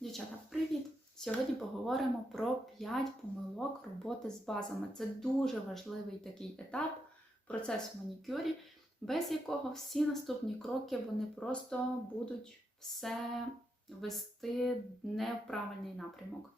Дівчата, привіт! Сьогодні поговоримо про 5 помилок роботи з базами. Це дуже важливий такий етап процесу манікюрі, без якого всі наступні кроки вони просто будуть все вести не в правильний напрямок.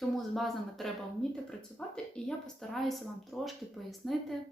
Тому з базами треба вміти працювати, і я постараюся вам трошки пояснити,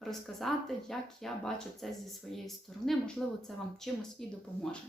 розказати, як я бачу це зі своєї сторони. Можливо, це вам чимось і допоможе.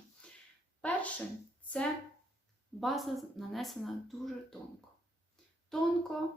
Перше, це база нанесена дуже тонко. Тонко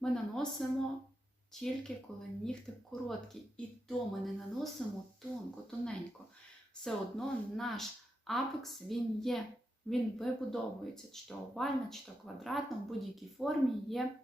ми наносимо тільки коли нігтик короткий. І то ми не наносимо тонко, тоненько. Все одно наш апекс він є, він вибудовується, чи то овально, чи то квадратно, в будь-якій формі є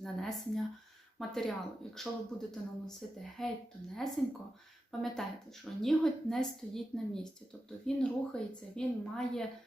нанесення матеріалу. Якщо ви будете наносити геть тонесенько, пам'ятайте, що ніготь не стоїть на місці, тобто він рухається, він має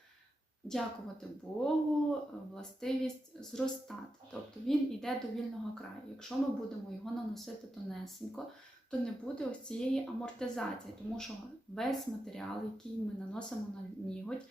дякувати Богу, властивість зростати. Тобто він йде до вільного краю. Якщо ми будемо його наносити тонесенько, то не буде ось цієї амортизації, тому що весь матеріал, який ми наносимо на ніготь,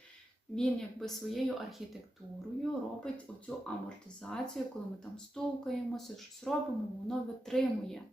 він якби своєю архітектурою робить оцю амортизацію, коли ми там стукаємося, щось робимо, воно витримує.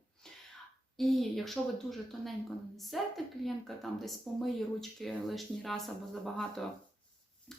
І якщо ви дуже тоненько нанесете, клієнтка там десь помиє ручки лишній раз або забагато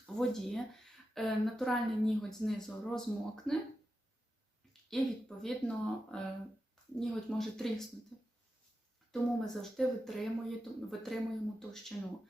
воді, е, натуральний ніготь знизу розмокне, і, відповідно, е, ніготь може тріснути. Тому ми завжди витримуємо, товщину.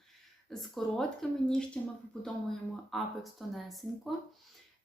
З короткими нігтями вибудовуємо апекс тонесенько,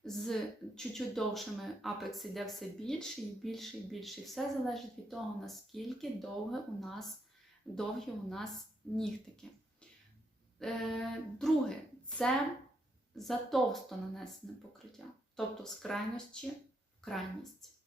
з чуть-чуть довшими апекс йде все більше і більше і більше. Все залежить від того, наскільки довге у нас, довгі у нас нігтики. Е, Друге, це затовсто нанесене покриття, тобто з крайності в крайність.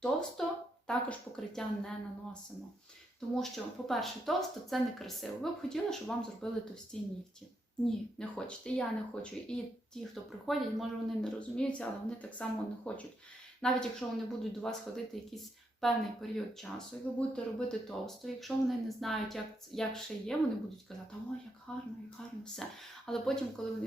Товсто також покриття не наносимо. Тому що, по-перше, товсто це не красиво. Ви б хотіли, щоб вам зробили товсті нігті. Ні, не хочете. Я не хочу. І ті, хто приходять, може вони не розуміються, але вони так само не хочуть. Навіть якщо вони будуть до вас ходити якийсь певний період часу, і ви будете робити товсто, якщо вони не знають, як як ще є, вони будуть казати, ой, як гарно, як гарно, все. Але потім, коли вони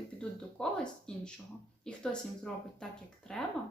підуть до когось іншого, і хтось їм зробить так, як треба,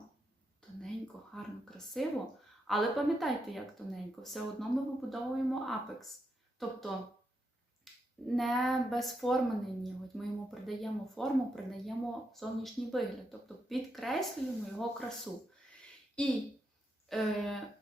тоненько, гарно, красиво. Але пам'ятайте, як тоненько, все одно ми вибудовуємо апекс. Тобто не безформений ніготь, ми йому придаємо форму, придаємо зовнішній вигляд, тобто підкреслюємо його красу. І е,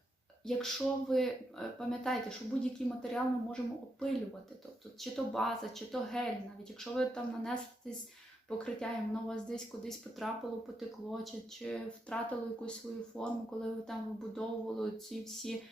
якщо ви е, пам'ятаєте, що будь-який матеріал ми можемо опилювати, тобто чи то база, чи то гель, навіть якщо ви там нанесетесь покриття, і воно у вас десь кудись потрапило, потекло, чи, чи втратило якусь свою форму, коли ви там вибудовували ці всі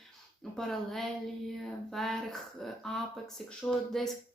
паралелі, верх, апекс. Якщо десь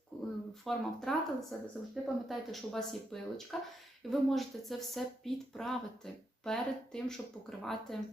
форма втратилася, ви завжди пам'ятайте, що у вас є пилочка, і ви можете це все підправити перед тим, щоб покривати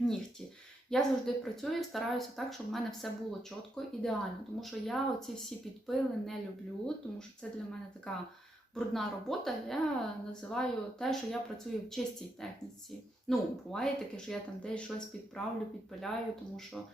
нігті. Я завжди працюю, стараюся так, щоб в мене все було чітко, ідеально, тому що я оці всі підпили не люблю, тому що це для мене така брудна робота. Я називаю те, що я працюю в чистій техніці. Ну, буває таке, що я там десь щось підправлю, підпиляю, тому що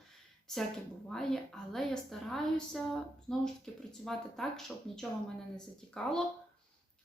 всяке буває, але я стараюся знову ж таки працювати так, щоб нічого в мене не затікало,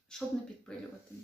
щоб не підпилювати.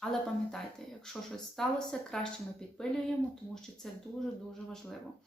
Але пам'ятайте, якщо щось сталося, краще ми підпилюємо, тому що це дуже-дуже важливо.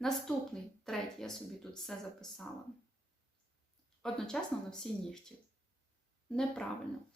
Наступний, третій, я собі тут все записала. Одночасно на всі нігті. Неправильно.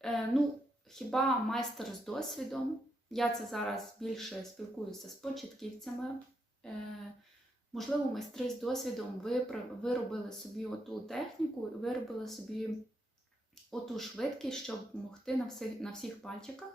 Е, ну, хіба майстер з досвідом? Я це зараз більше спілкуюся з початківцями. Е, можливо, майстри з досвідом ви виробили собі оту техніку, виробили собі оту швидкість, щоб могти на всіх, на всіх пальчиках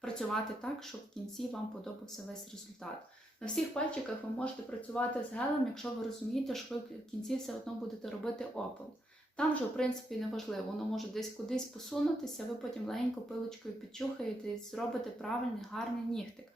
працювати так, щоб в кінці вам подобався весь результат. На всіх пальчиках ви можете працювати з гелем, якщо ви розумієте, що ви в кінці все одно будете робити опил. Там вже, в принципі, не важливо, воно може десь кудись посунутися, ви потім легенько пилочкою підчухаєте і зробите правильний, гарний нігтик.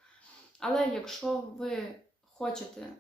Але якщо ви хочете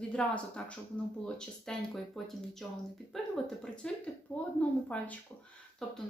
відразу так, щоб воно було чистенько і потім нічого не підпилювати, працюйте по одному пальчику. Тобто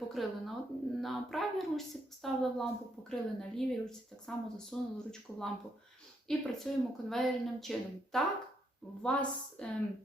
покрили на на правій ручці, поставили в лампу, покрили на лівій ручці, так само засунули ручку в лампу. І працюємо конвейерним чином. Так, у вас ем,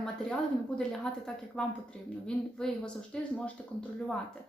матеріал він буде лягати так, як вам потрібно. Він, Ви його завжди зможете контролювати.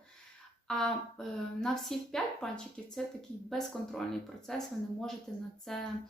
А е, на всіх 5 пальчиків це такий безконтрольний процес, ви не можете на це е,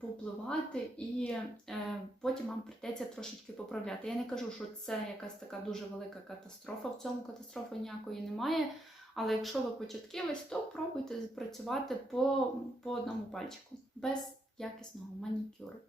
попливати, і е, потім вам прийдеться трошечки поправляти. Я не кажу, що це якась така дуже велика катастрофа. В цьому катастрофи ніякої немає. Але якщо ви початківець, то пробуйте працювати по, по одному пальчику без якісного манікюру.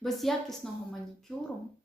Без якісного манікюру,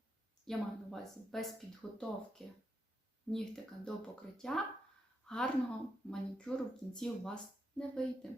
я маю на увазі, без підготовки нігтика до покриття, гарного манікюру в кінці у вас не вийде.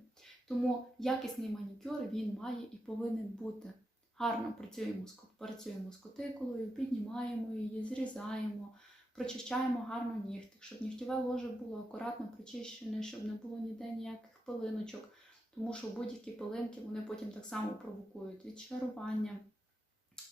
Тому якісний манікюр він має і повинен бути. Гарно працюємо працюємо з кутикулою, піднімаємо її, зрізаємо, прочищаємо гарно нігтик, щоб нігтєве ложе було акуратно прочищене, щоб не було ніде ніяких пилиночок, тому що будь-які пилинки вони потім так само провокують відчарування.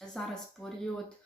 Зараз період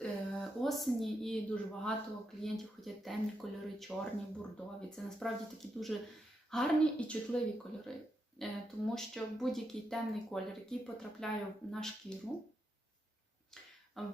е, осені і дуже багато клієнтів хочуть темні кольори, чорні, бурдові. Це насправді такі дуже гарні і чутливі кольори. Е, тому що будь-який темний колір, який потрапляє на шкіру,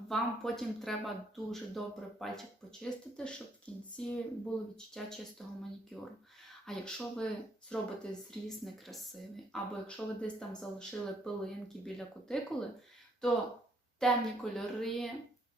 вам потім треба дуже добре пальчик почистити, щоб в кінці було відчуття чистого манікюру. А якщо ви зробите зріз некрасивий, або якщо ви десь там залишили пилинки біля кутикули, то темні кольори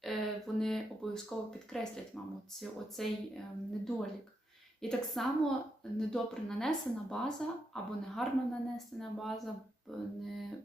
е, вони обов'язково підкреслять вам оцей е, недолік. І так само недобре нанесена база або негарно нанесена база, не,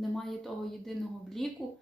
немає того єдиного бліку.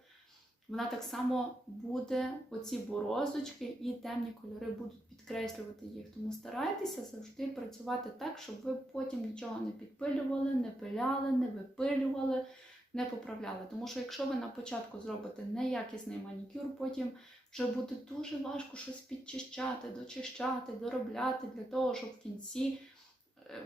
Вона так само буде, оці борозочки і темні кольори будуть підкреслювати їх. Тому старайтеся завжди працювати так, щоб ви потім нічого не підпилювали, не пиляли, не випилювали, не поправляли. Тому що якщо ви на початку зробите неякісний манікюр, потім вже буде дуже важко щось підчищати, дочищати, доробляти для того, щоб в кінці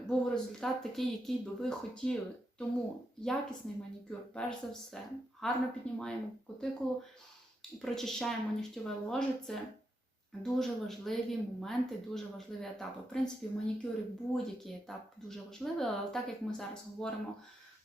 був результат такий, який би ви хотіли. Тому якісний манікюр, перш за все, гарно піднімаємо кутикулу, прочищаємо нігтєве ложе. Це дуже важливі моменти, дуже важливі етапи. В принципі, в манікюрі будь-який етап дуже важливий, але так як ми зараз говоримо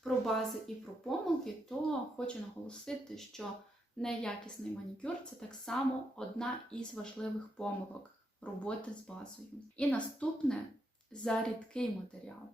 про бази і про помилки, то хочу наголосити, що неякісний манікюр це так само одна із важливих помилок роботи з базою. І наступне за рідкий матеріал.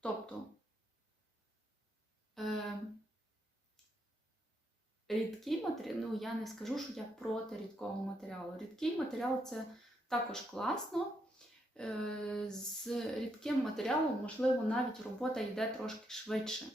Тобто е, рідкий матеріал, ну я не скажу, що я проти рідкого матеріалу. Рідкий матеріал це також класно. Е, з рідким матеріалом, можливо, навіть робота йде трошки швидше.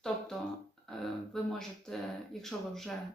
Тобто, е, ви можете, якщо ви вже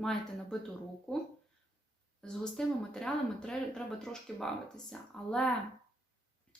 маєте набиту руку, з густими матеріалами треба трошки бавитися. Але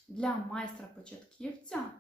для майстра-початківця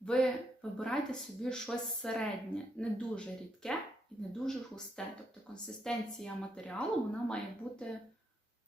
ви вибирайте собі щось середнє, не дуже рідке і не дуже густе. Тобто консистенція матеріалу вона має бути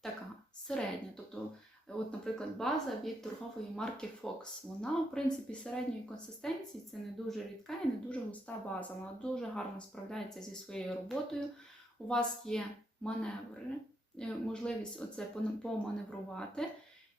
така середня. Тобто, от, наприклад, база від торгової марки Fox. Вона, в принципі, середньої консистенції це не дуже рідка і не дуже густа база. Вона дуже гарно справляється зі своєю роботою. У вас є маневри, е, можливість оце поманеврувати.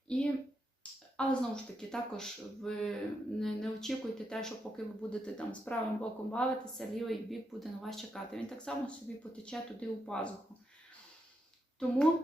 І але знову ж таки, також ви не не очікуйте те, що поки ви будете там з правим боком бавитися, лівий бік буде на вас чекати. Він так само собі потече туди у пазуху. Тому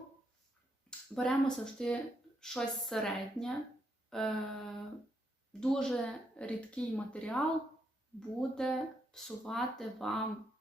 беремо завжди щось середнє. Е, Дуже рідкий матеріал буде псувати вам,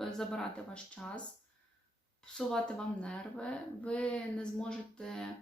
е, забирати ваш час, псувати вам нерви, ви не зможете.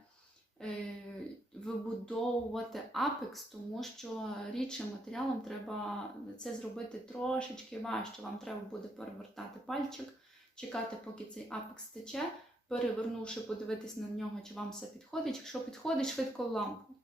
Е, вибудовувати апекс, тому що рідшим матеріалом треба це зробити трошечки важче. Вам треба буде перевертати пальчик, чекати, поки цей апекс тече, перевернувши, подивитись на нього, чи вам все підходить. Якщо підходить, швидко в лампу.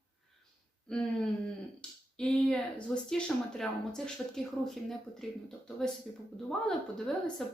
І з густішим матеріалом оцих швидких рухів не потрібно. Тобто ви собі побудували, подивилися,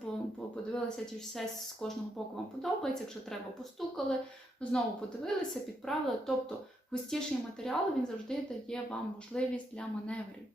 подивилися, чи все з кожного боку вам подобається. Якщо треба, постукали, знову подивилися, підправили. Тобто густіший матеріал він завжди дає вам можливість для маневрів.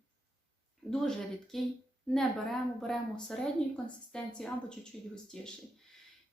Дуже рідкий. Не беремо, беремо середньої консистенції або чуть-чуть густіший.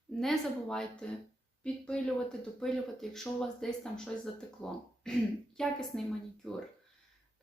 Не забувайте підпилювати, допилювати, якщо у вас десь там щось затекло. Якісний манікюр.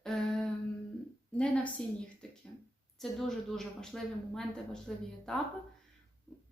Ем, не на всі нігтики. Це дуже-дуже важливі моменти, важливі етапи.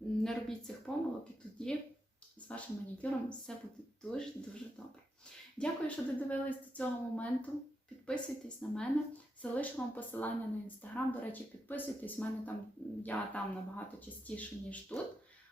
Не робіть цих помилок, і тоді з вашим манікюром все буде дуже-дуже добре. Дякую, що додивились до цього моменту. Підписуйтесь на мене, залишу вам посилання на інстаграм. До речі, підписуйтесь, у мене там я там набагато частіше, ніж тут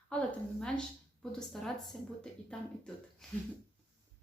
але тим не менш буду старатися бути і там, і тут.